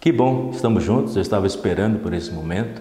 Que bom, estamos juntos. Eu estava esperando por esse momento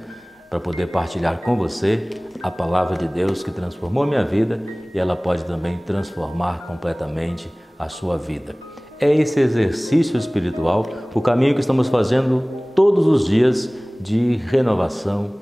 para poder partilhar com você a palavra de Deus que transformou a minha vida e ela pode também transformar completamente a sua vida. É esse exercício espiritual, o caminho que estamos fazendo todos os dias de renovação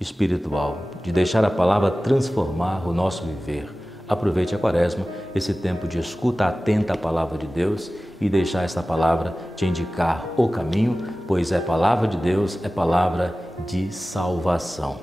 espiritual, de deixar a palavra transformar o nosso viver. Aproveite a quaresma, esse tempo de escuta atenta à palavra de Deus e deixar essa palavra te indicar o caminho, pois é palavra de Deus, é palavra de salvação.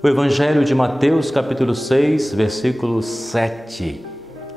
O Evangelho de Mateus, capítulo 6, versículo 7,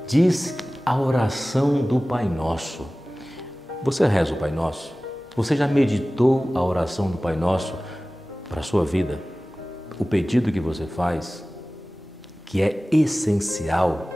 diz a oração do Pai Nosso. Você reza o Pai Nosso? Você já meditou a oração do Pai Nosso para a sua vida? O pedido que você faz, que é essencial.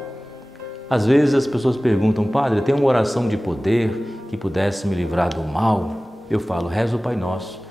Às vezes as pessoas perguntam, Padre, tem uma oração de poder que pudesse me livrar do mal? Eu falo, reza o Pai Nosso.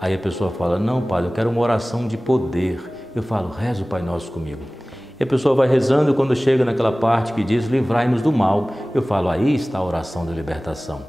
Aí a pessoa fala, não, Padre, eu quero uma oração de poder. Eu falo, reza o Pai Nosso comigo. E a pessoa vai rezando quando chega naquela parte que diz, livrai-nos do mal. Eu falo, aí está a oração da libertação.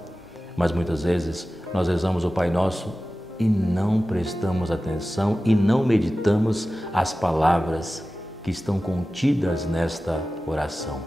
Mas muitas vezes nós rezamos o Pai Nosso e não prestamos atenção e não meditamos as palavras que estão contidas nesta oração.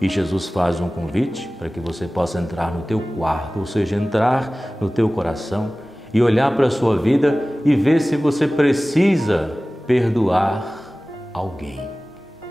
E Jesus faz um convite para que você possa entrar no teu quarto, ou seja, entrar no teu coração e olhar para a sua vida e ver se você precisa perdoar alguém.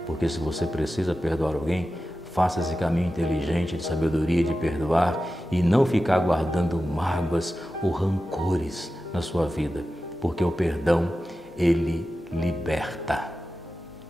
Porque se você precisa perdoar alguém, faça esse caminho inteligente de sabedoria de perdoar e não ficar guardando mágoas ou rancores na sua vida, porque o perdão ele liberta.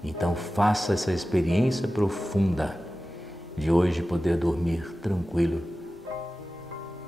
Então faça essa experiência profunda de hoje poder dormir tranquilo,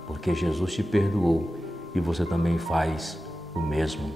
porque Jesus te perdoou e você também faz o mesmo.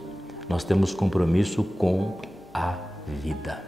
Nós temos compromisso com a vida.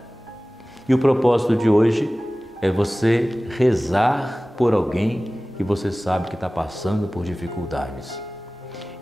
E o propósito de hoje é você rezar por alguém que você sabe que está passando por dificuldades.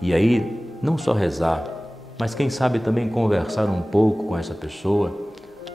E aí, não só rezar, mas quem sabe também conversar um pouco com essa pessoa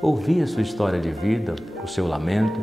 ouvir a sua história de vida, o seu lamento,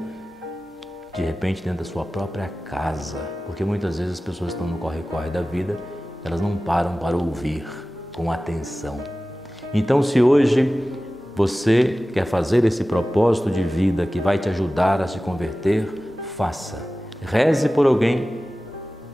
de repente dentro da sua própria casa, porque muitas vezes as pessoas estão no corre-corre da vida, elas não param para ouvir com atenção. Então, se hoje você quer fazer esse propósito de vida que vai te ajudar a se converter, faça. Reze por alguém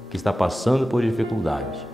que está passando por dificuldade.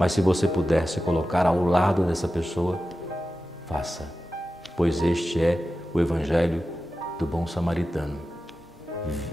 Mas se você puder se colocar ao lado dessa pessoa, faça, pois este é o Evangelho do bom samaritano.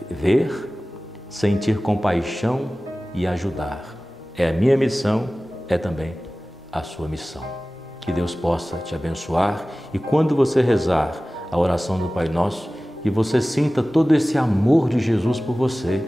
Ver, sentir compaixão e ajudar. É a minha missão, é também a sua missão. Que Deus possa te abençoar e quando você rezar a oração do Pai Nosso, que você sinta todo esse amor de Jesus por você.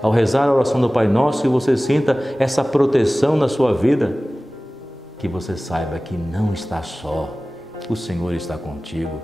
Ao rezar a oração do Pai Nosso, que você sinta essa proteção na sua vida, que você saiba que não está só, o Senhor está contigo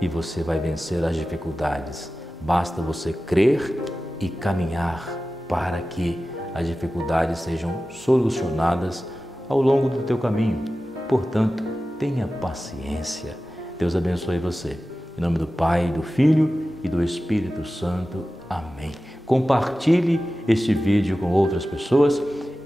e você vai vencer as dificuldades. Basta você crer e caminhar para que as dificuldades sejam solucionadas ao longo do teu caminho. Portanto, tenha paciência. Deus abençoe você. Em nome do Pai, do Filho e do Espírito Santo. Amém. Compartilhe este vídeo com outras pessoas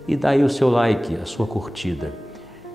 e dá aí o seu like, a sua curtida.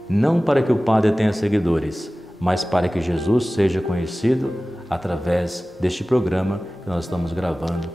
Não para que o Padre tenha seguidores, mas para que Jesus seja conhecido através deste programa que nós estamos gravando,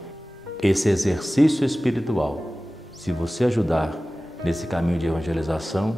esse exercício espiritual. Se você ajudar nesse caminho de evangelização,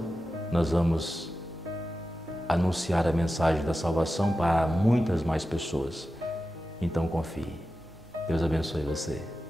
nós vamos anunciar a mensagem da salvação para muitas mais pessoas. Então confie. Deus abençoe você.